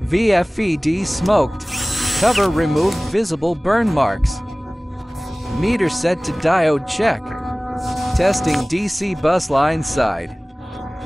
VFD de-smoked. Cover removed visible burn marks. Meter set to diode check. Testing DC bus line side.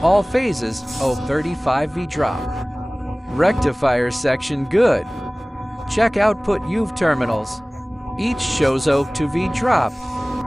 All phases O35V drop. Rectifier section good. Check output UV terminals. Each shows O to V drop.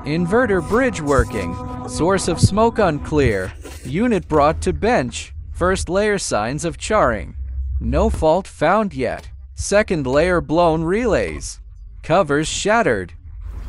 Inverter bridge working. Source of smoke unclear. Unit brought to bench. First layer signs of charring. No fault found yet. Second layer blown relays. Covers shattered.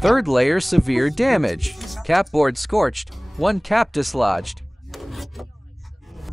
Third layer severe damage. Capboard scorched. One cap dislodged.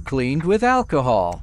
Cleaned with alcohol.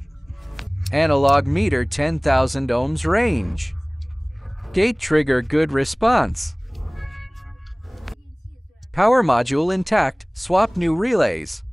Analog meter 10,000 ohms range. Gate trigger good response. Power module intact, swap new relays.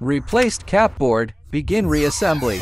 Replaced capboard, begin reassembly.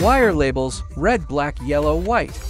Wire labels, red, black, yellow, white.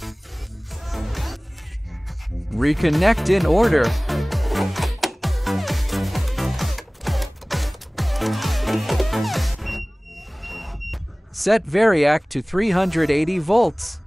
Reconnect in order. Set Variac to 380 volts.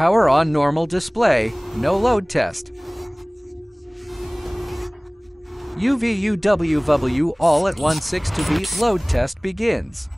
Power on normal display, no load test. UVUWW all at 1.6 beat load test begins.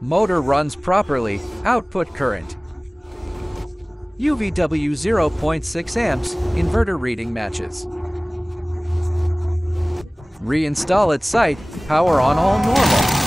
Motor runs properly, output current. UVW 0.6 amps, inverter reading matches. Reinstall at site, power on all normal.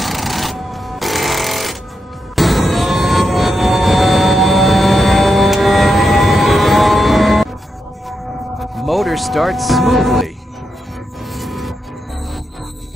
Motor starts smoothly.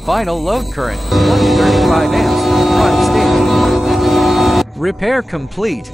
Final load current, 135 amps, run stable. Repair complete.